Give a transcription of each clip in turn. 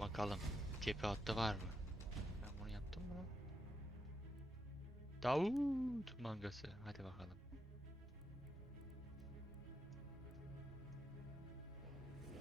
Bakalım cephe hattı var mı? Ben bunu yaptım mı? Davut mangası. Hadi bakalım.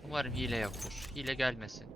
Umarım hile yoktur. Hile gelmesin.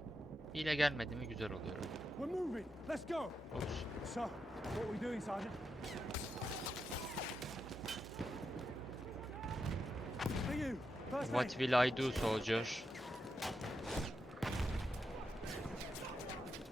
Hile gelmedi mi güzel oluyor. We're moving. Let's go. Ops. What are we doing, Sergeant? What will I do soldier?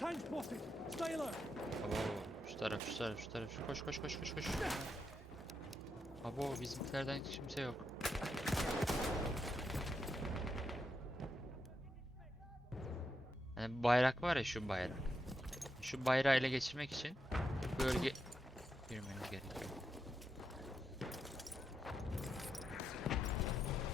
Tank spotted. Stay alert. Abo şu taraf şu taraf şu taraf. Koş koş koş koş koş. Abo bizimkilerden kimse yok. Yani bayrak var ya şu bayrak. Şu bayrağı ele geçirmek için bölge yürümeniz gerekiyor.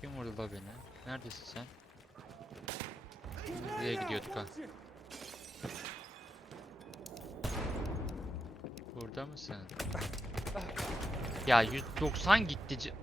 Kim vurdu la beni? Neredesin sen? Nereye gidiyorduk ha? Burada mısın? Ya 190 gitti.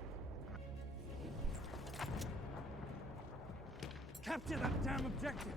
Capture that damn objective.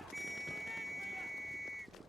Let's frog it.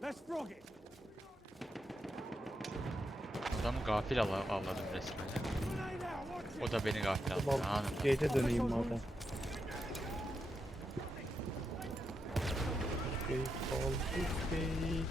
Adamı gafil ala avladım resmen. O da beni gafil aldı Tamam, anında. gate'e döneyim madem. Gate oldu gate.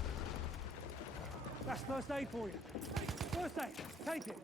That's first aid for you. First aid. Take it.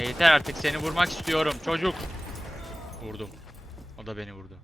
E yeter artık seni vurmak istiyorum çocuk. Vurdum. O da beni vurdu.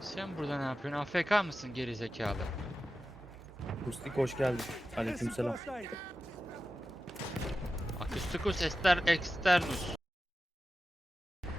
Sen burada ne yapıyorsun? AFK mısın geri zekalı? Kustik hoş geldin. Aleykümselam. Acusticus ester externus.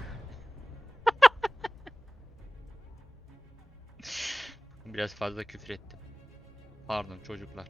Biraz fazla küfür ettim. Pardon çocuklar.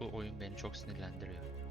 Bu oyun beni çok sinirlendiriyor.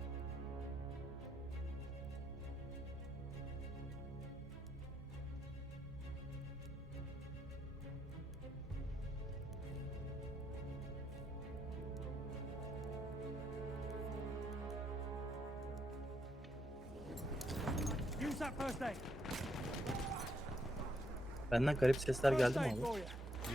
Benden garip sesler geldi mi you.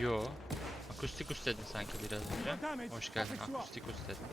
Yo. Akusticus dedin sanki biraz önce. Hoş geldin. up. Akusticus dedin.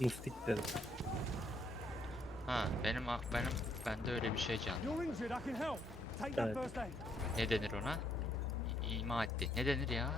Mustik dedim. Ha benim benim bende öyle bir şey canlı. Evet. Ne denir ona? İ- İma etti. Ne denir ya?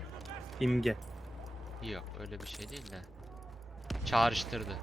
İmge. Yok öyle bir şey değil de. Çağrıştırdı.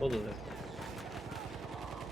O da öyle. Look, there, the scout.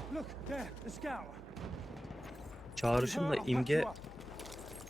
Çağrışımla imge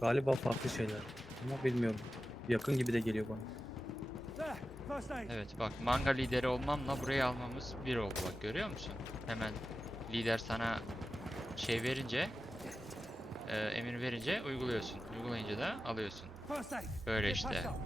galiba farklı şeyler. Ama bilmiyorum. Yakın gibi de geliyor bana. Evet bak manga lideri olmamla burayı almamız bir oldu bak görüyor musun? Hemen lider sana şey verince e, emir verince uyguluyorsun. Uygulayınca da alıyorsun. Böyle işte. patched up.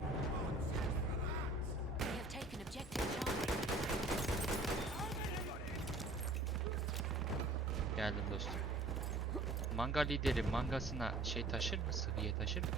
We have taken objective Charlie. Geldim dostum. Manga lideri mangasına şey taşır mı? Sıhhiye taşır mı?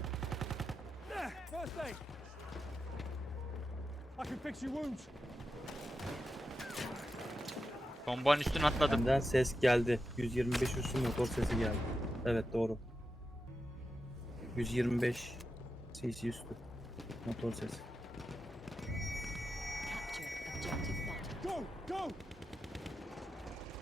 There, first aid. I can fix your wounds. Bombanın üstüne atladım. Benden ses geldi. 125 üstü motor sesi geldi. Evet doğru. 125 cc üstü motor sesi.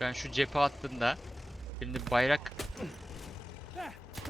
Ben şu cephe hattında şimdi bayrak.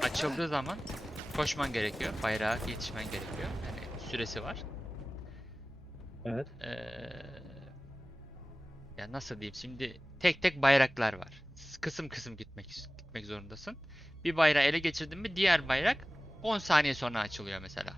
Açıldığı zaman koşman gerekiyor. Bayrağa yetişmen gerekiyor. Yani süresi var. Evet. Eee ya nasıl diyeyim şimdi tek tek bayraklar var. Kısım kısım gitmek gitmek zorundasın. Bir bayrağı ele geçirdin mi diğer bayrak 10 saniye sonra açılıyor mesela.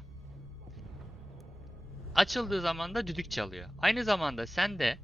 Açıldığı zaman da düdük çalıyor. Aynı zamanda sen de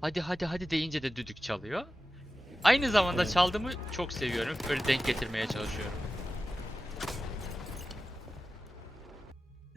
hadi hadi hadi deyince de düdük çalıyor. Aynı zamanda çaldığımı çok seviyorum. Öyle denk getirmeye çalışıyorum.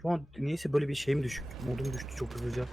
Şu an niyeyse böyle bir şeyim düşük. Modum düştü çok hızlıca.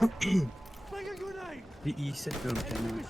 Bir iyi hissetmiyorum kendimi.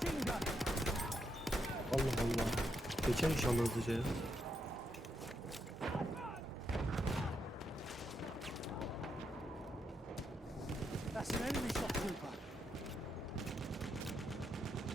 Allah Allah. Geçer inşallah hızlıca ya.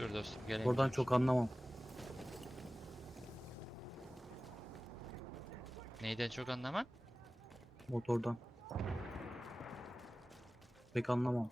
Dur dostum gelelim. Oradan çok anlamam. Neyden çok anlaman? Motordan. Pek anlamam.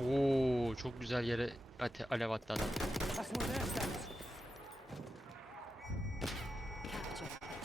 Oo çok güzel yere ate alev attı adam.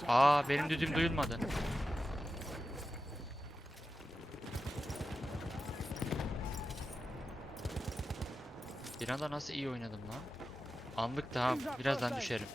Aa benim düdüğüm duyulmadı. Bir anda nasıl iyi oynadım lan? Anlık daha birazdan düşerim.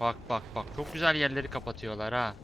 Bak bak bak çok güzel yerleri kapatıyorlar ha.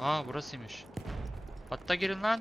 Aa burasıymış. Hatta girin lan.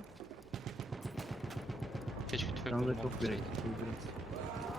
Keşke tüfek bulmam çok olsaydı.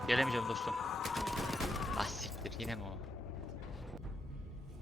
Gelemeyeceğim dostum. Ah siktir yine mi o?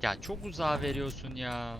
Ya çok uzağa veriyorsun ya.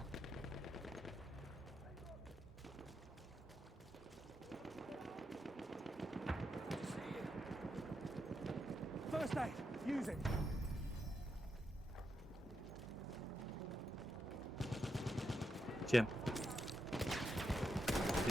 First aid. Use it. Cem.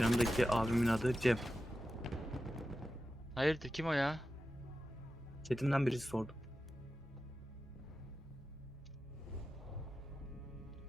Yanımdaki abimin adı Cem. Hayırdır kim o ya? Chatimden birisi sordu.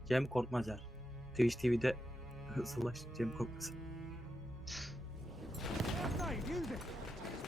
Cem Korkmazer. Twitch TV'de slash Cem Korkmaz.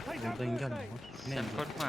Orada engel mi var? Ne Sen engel? korkma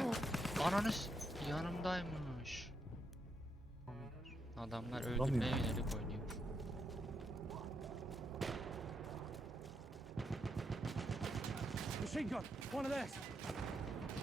you. Ananız yanımdaymış. Adamlar öldürmeye yönelik oynuyor.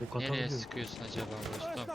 Kadar Nereye sıkıyorsun acaba dostum?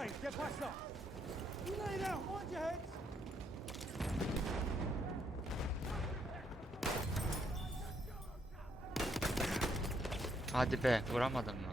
Hadi be vuramadın mı?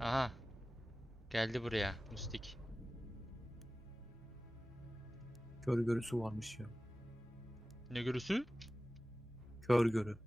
Aha. Geldi buraya Mustik. Kör görüsü varmış ya. Ne görüsü? Kör görü.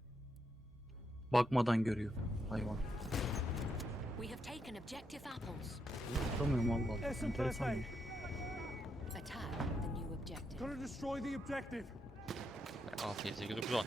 Bakmadan görüyor hayvan. We have taken objective apples. Tutamıyorum Allah Enteresan. Attack the new objective. Gotta destroy the objective. 6, 7, 8, 9, 10.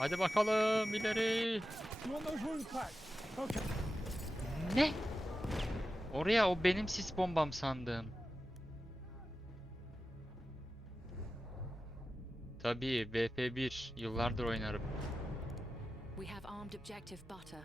Hadi bakalım ileri. Ne? Oraya o benim sis bombam sandım. Tabii BP1 yıllardır oynarım. We have armed objective butter.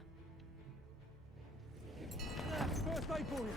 First aid for you.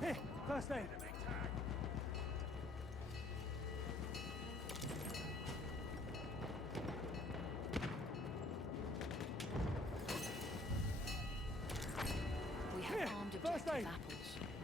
Here, first aid.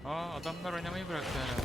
Aa adamlar oynamayı bıraktı herhalde.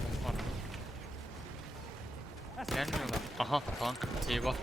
İt. Gelmiyorlar. Aha tank. Eyvah.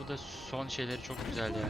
Bu da son şeyleri çok güzel ya.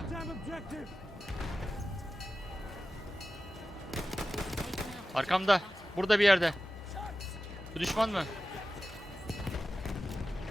Arkamda. Burada bir yerde. Bu düşman mı?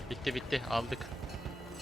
Bitti bitti aldık.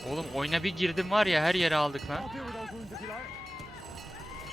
Oğlum oyuna bir girdim var ya her yere aldık lan.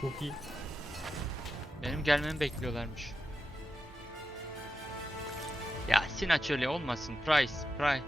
Çok iyi. Benim gelmemi bekliyorlarmış. Ya Sinaç öyle olmasın. Price, price.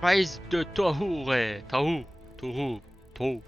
Price de tahure. Tahu. Tuhu. Tohu.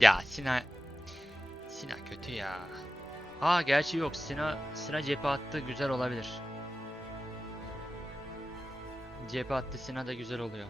Ya Sina... Sina kötü ya. Ha gerçi yok. Sina, Sina cephe attı güzel olabilir. Cephe attı Sina da güzel oluyor.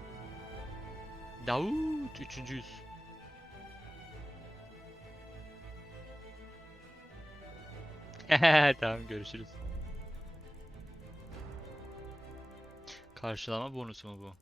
Davut üçüncüyüz. tamam görüşürüz. Karşılama bonusu mu bu?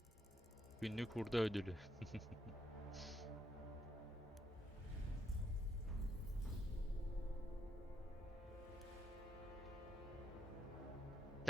Günlük hurda ödülü.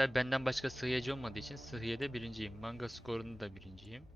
Tabi benden başka sıhhiyeci olmadığı için sıhhiyede birinciyim. Manga skorunda da birinciyim.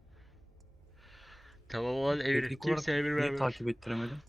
Tamam olarak Kimseye bir niye vermemiş. takip ettiremedim?